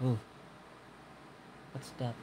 Oh. What's that?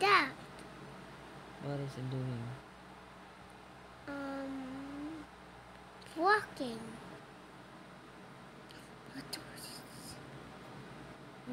Dad. What is it doing? Um, walking. What was it?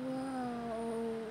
Whoa.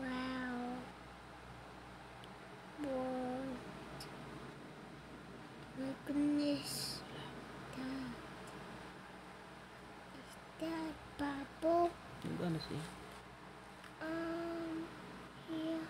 Wow. What? My goodness. Dad. Is that bubble? I'm gonna see. Um, here.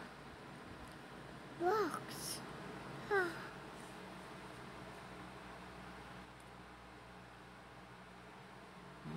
Rocks. Ah.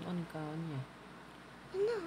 Ano niya? Ano?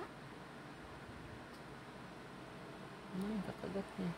Ano yung kakagat niya?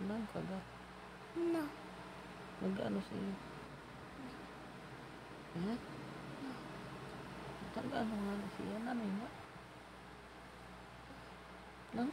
Ano kagat? Ano? Mag-ano 잠깐 동안 기억나는가? 응?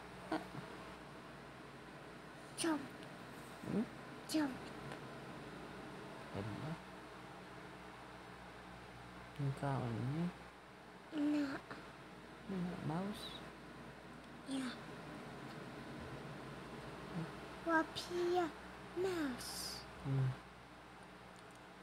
점. 응? 점. 됐나? 누가 왔니? 나. 나 마우스. 야. 와피야 마우스. 응.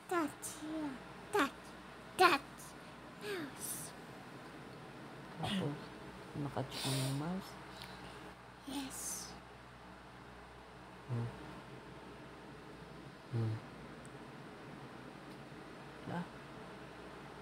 다치야. look animals? Yes. Hmm. Hmm. lah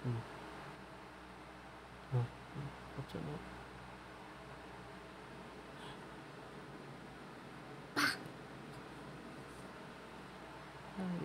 Hmm. Hmm.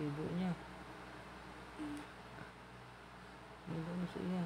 ibunya. Hmm. Ibu maksudnya.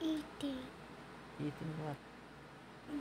Eating. Eating what? What?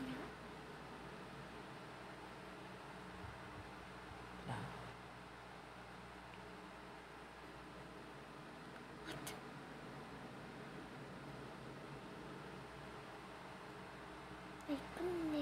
My goodness.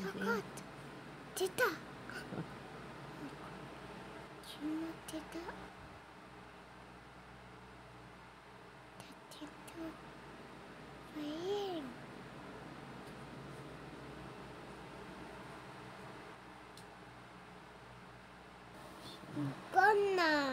高っ出た。ってた。